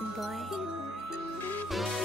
Boy.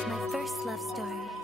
My first love story.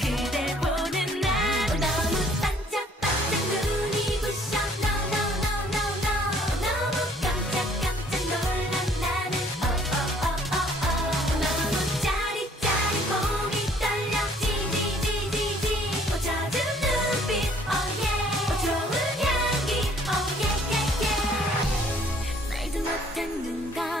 듯한 눈과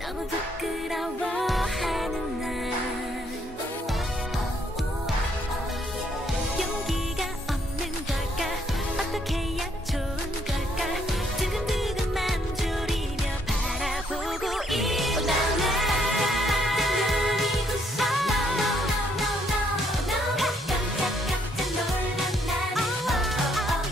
너무 부끄러워하는 날.